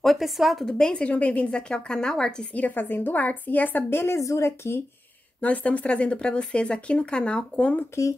Oi, pessoal, tudo bem? Sejam bem-vindos aqui ao canal Artes Ira Fazendo Artes. E essa belezura aqui, nós estamos trazendo para vocês aqui no canal como que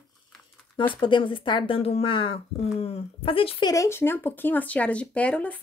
nós podemos estar dando uma... Um, fazer diferente, né? Um pouquinho as tiaras de pérolas,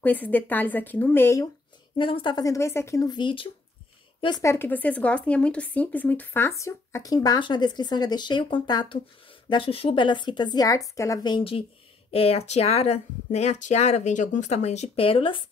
com esses detalhes aqui no meio. E nós vamos estar fazendo esse aqui no vídeo. Eu espero que vocês gostem, é muito simples, muito fácil. Aqui embaixo na descrição já deixei o contato da Chuchu Belas Fitas e Artes, que ela vende é, a tiara, né? A tiara vende alguns tamanhos de pérolas.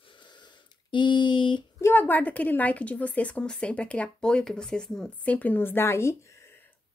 E, eu aguardo aquele like de vocês, como sempre, aquele apoio que vocês sempre nos dá aí,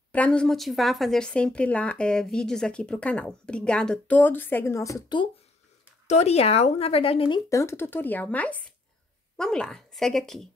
para nos motivar a fazer sempre lá é, vídeos aqui para o canal. Obrigada a todos, segue o nosso tutorial, na verdade não é nem tanto tutorial, mas vamos lá, segue aqui.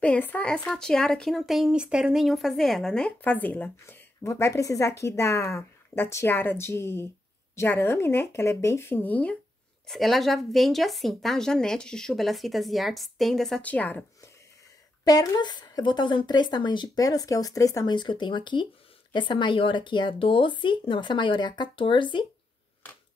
Bem, essa, essa tiara aqui não tem mistério nenhum fazer ela, né? Fazê-la. Vai precisar aqui da, da tiara de de arame, né? Que ela é bem fininha. Ela já vende assim, tá? Janete, Chuchu, Belas Fitas e Artes tem dessa tiara. Pérolas, eu vou estar tá usando três tamanhos de pérolas, que é os três tamanhos que eu tenho aqui. Essa maior aqui é a 12, não, essa maior é a 14.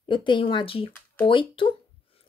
Eu tenho a de 8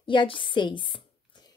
e a de 6.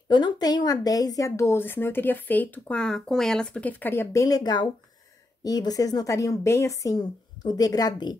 Eu não tenho a 10 e a 12, senão eu teria feito com, a, com elas, porque ficaria bem legal. E vocês notariam bem, assim, o degradê.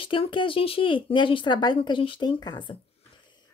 Gente tem o que a gente, né, a gente trabalha com o que a gente tem em casa.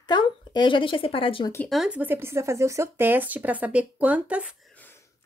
Então, é, já deixei separadinho aqui. Antes, você precisa fazer o seu teste para saber quantas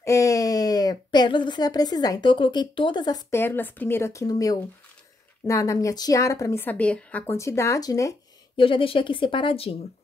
é, pérolas você vai precisar. Então, eu coloquei todas as pérolas primeiro aqui no meu, na, na minha tiara, para me saber a quantidade, né? E eu já deixei aqui separadinho.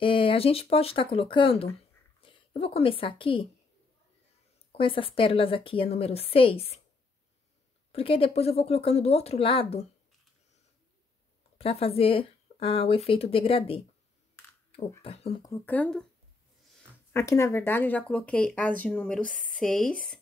É, a gente pode estar tá colocando... Eu vou começar aqui com essas pérolas aqui, a número 6. Porque depois eu vou colocando do outro lado para fazer ah, o efeito degradê. Opa, vamos colocando. Aqui, na verdade, eu já coloquei as de número 6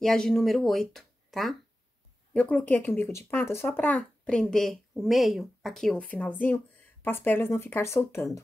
e as de número 8, tá? Eu coloquei aqui um bico de pata só pra prender o meio, aqui o finalzinho, para as pérolas não ficar soltando.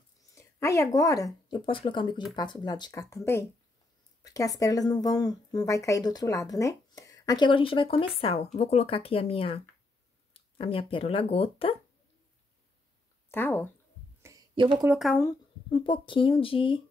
Aí, agora, eu posso colocar um bico de pato do lado de cá também, porque as pérolas não vão, não vai cair do outro lado, né? Aqui agora a gente vai começar, ó. Vou colocar aqui a minha, a minha pérola gota, tá, ó. E eu vou colocar um, um pouquinho de...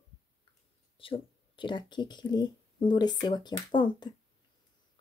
Deixa eu tirar aqui que ele endureceu aqui a ponta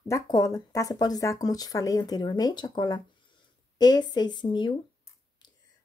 da cola, tá? Você pode usar, como eu te falei anteriormente, a cola E6000,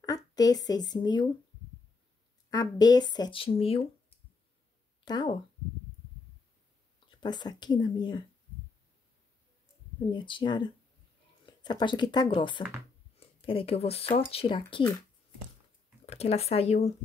a T6000, a B7000, tá, ó. Deixa eu passar aqui na minha a minha tiara. Essa parte aqui tá grossa. Peraí que eu vou só tirar aqui, porque ela saiu...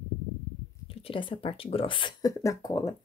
Deixa eu tirar essa parte grossa da cola,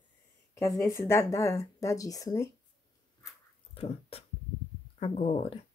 que às vezes dá, dá, dá disso, né? Pronto. Agora,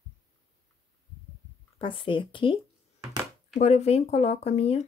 passei aqui. Agora, eu venho e coloco a minha...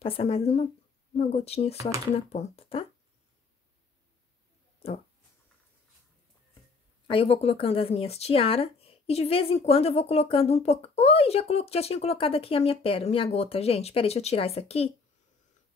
Passar mais uma, uma gotinha só aqui na ponta, tá? Aí, eu vou colocando as minhas tiaras e de vez em quando eu vou colocando um pouco... Oi, já, colo... já tinha colocado aqui a minha pérola, minha gota, gente. Peraí, deixa eu tirar isso aqui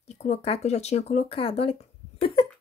e colocar que eu já tinha colocado, olha.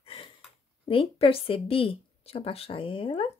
Nem percebi. Deixa eu abaixar ela.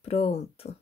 Pronto.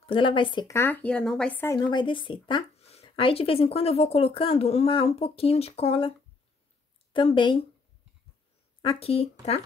Depois ela vai secar e ela não vai sair, não vai descer, tá? Aí, de vez em quando, eu vou colocando uma, um pouquinho de cola também aqui, tá?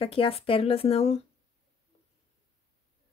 Para que as pérolas não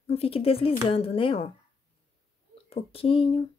não fique deslizando, né, ó. Um pouquinho.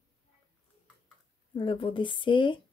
Eu vou descer.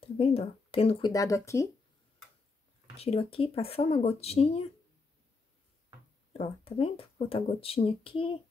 Tá vendo, ó? Tendo cuidado aqui. Tiro aqui, passar uma gotinha. Ó, tá vendo? Outra gotinha aqui.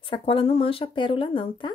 Essa cola não mancha a pérola não, tá?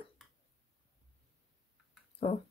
Ó.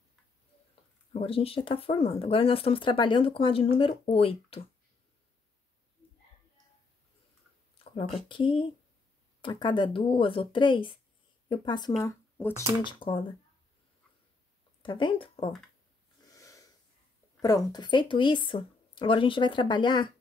Agora, a gente já tá formando. Agora, nós estamos trabalhando com a de número 8. Coloco aqui. A cada duas ou três, eu passo uma gotinha de cola. Tá vendo? Ó. Pronto. Feito isso, agora a gente vai trabalhar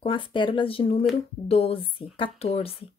com as pérolas de número 12, 14,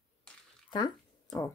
tá? Ó.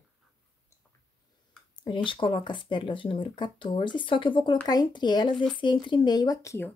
A gente coloca as pérolas de número 14, só que eu vou colocar entre elas esse entre meio aqui, ó.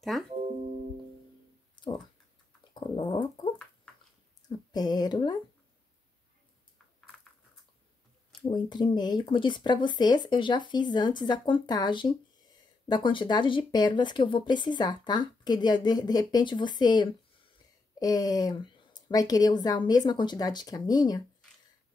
Tá? Ó, coloco a pérola. O entre meio. Como eu disse para vocês, eu já fiz antes a contagem da quantidade de pérolas que eu vou precisar, tá? Porque de, de, de repente você é, vai querer usar a mesma quantidade que a minha,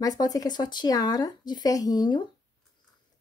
mas pode ser que a sua tiara de ferrinho,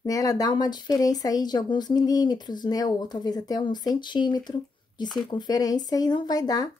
né, ela dá uma diferença aí de alguns milímetros, né, ou talvez até um centímetro de circunferência e não vai dar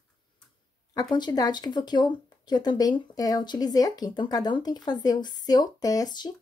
a quantidade que, que, eu, que eu também é, utilizei aqui. Então, cada um tem que fazer o seu teste.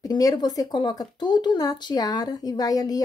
Primeiro, você coloca tudo na tiara e vai ali,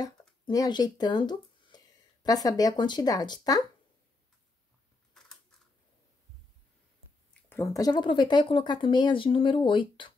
né, ajeitando para saber a quantidade, tá? Pronto, já vou aproveitar e colocar também as de número 8.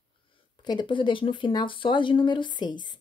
Porque aí depois eu deixo no final só as de número 6.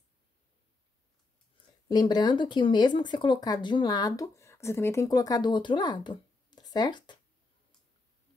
Lembrando que o mesmo que você colocar de um lado, você também tem que colocar do outro lado, tá certo?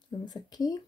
Vamos aqui.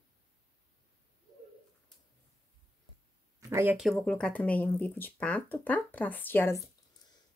Aí, aqui eu vou colocar também um bico de pato, tá? Para as tiaras,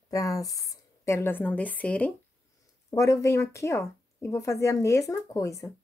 para as pérolas não descerem. Agora, eu venho aqui, ó, e vou fazer a mesma coisa.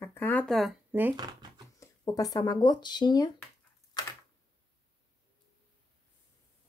A cada, né? Vou passar uma gotinha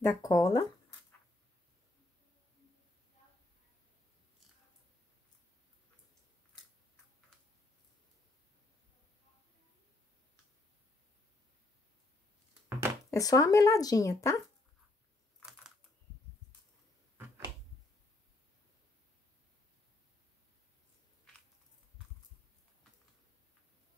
da cola. É só uma meladinha, tá?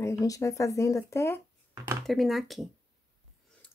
Aí, a gente vai fazendo até terminar aqui.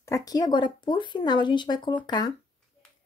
Tá aqui, agora, por final, a gente vai colocar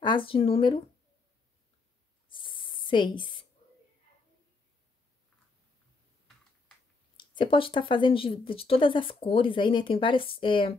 as de número seis. Você pode estar tá fazendo de, de, todas as cores aí, né? Tem várias é,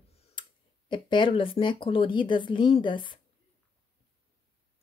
é, pérolas, né? Coloridas, lindas.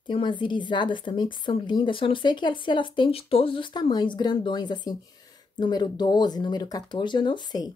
Tem umas irisadas também que são lindas. Só não sei que, se elas têm de todos os tamanhos, grandões, assim número 12, número 14, eu não sei.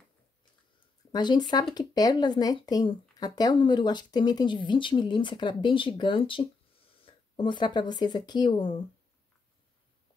Mas a gente sabe que pérolas, né, tem até o número, acho que também tem de 20 milímetros, aquela bem gigante. Vou mostrar para vocês aqui um,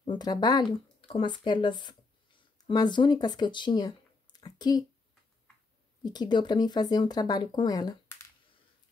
um trabalho com as pérolas, umas únicas que eu tinha aqui, e que deu para mim fazer um trabalho com ela.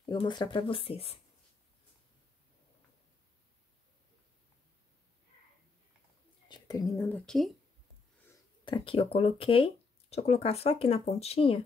Eu vou mostrar para vocês. Terminando aqui. Tá aqui, eu coloquei. Deixa eu colocar só aqui na pontinha.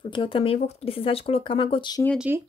Porque eu também vou precisar de colocar uma gotinha de,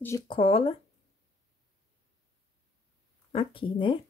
de cola. Aqui, né?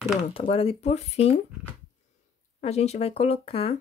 Pronto, agora, por fim, a gente vai colocar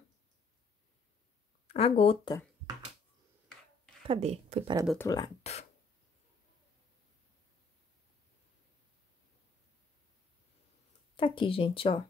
a gota. Cadê? Foi para do outro lado. Tá aqui, gente, ó.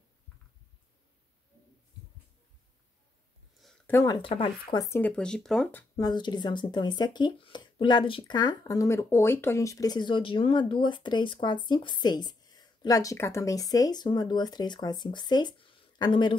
Então, olha, o trabalho ficou assim depois de pronto. Nós utilizamos, então, esse aqui. Do lado de cá, a número 8, a gente precisou de uma, duas, três, quatro, cinco, seis. Do lado de cá também seis, uma, duas, três, quatro, cinco, seis. A número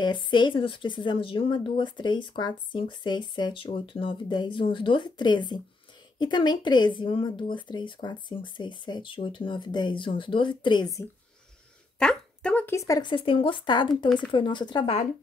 é, 6, nós precisamos de 1, 2, 3, 4, 5, 6, 7, 8, 9, 10, 11, 12, 13. E também 13, 1, 2, 3, 4, 5, 6, 7, 8, 9, 10, 11, 12, 13. Tá? Então, aqui, espero que vocês tenham gostado. Então, esse foi o nosso trabalho.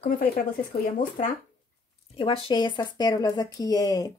Como eu falei pra vocês que eu ia mostrar, eu achei essas pérolas aqui, é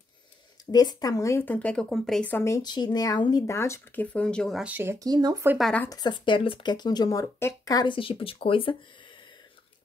desse tamanho, tanto é que eu comprei somente, né, a unidade, porque foi onde eu achei aqui. Não foi barato essas pérolas, porque aqui onde eu moro é caro esse tipo de coisa.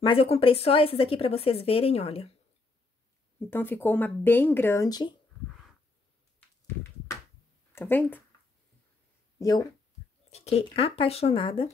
Mas eu comprei só esses aqui pra vocês verem, olha. Então, ficou uma bem grande. Tá vendo? E eu fiquei apaixonada.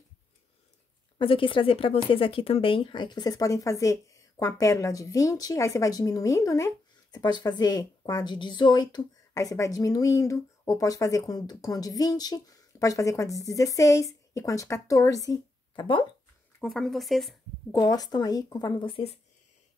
Mas eu quis trazer pra vocês aqui também, aí que vocês podem fazer com a pérola de 20, aí você vai diminuindo, né? Você pode fazer com a de 18, aí você vai diminuindo, ou pode fazer com, com a de 20, pode fazer com a de 16 e com a de 14, tá bom? Conforme vocês gostam aí, conforme vocês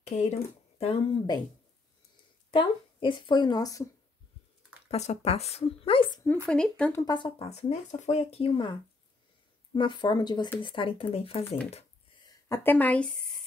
queiram também. Então, esse foi o nosso passo a passo, mas não foi nem tanto um passo a passo, né? Só foi aqui uma, uma forma de vocês estarem também fazendo. Até mais!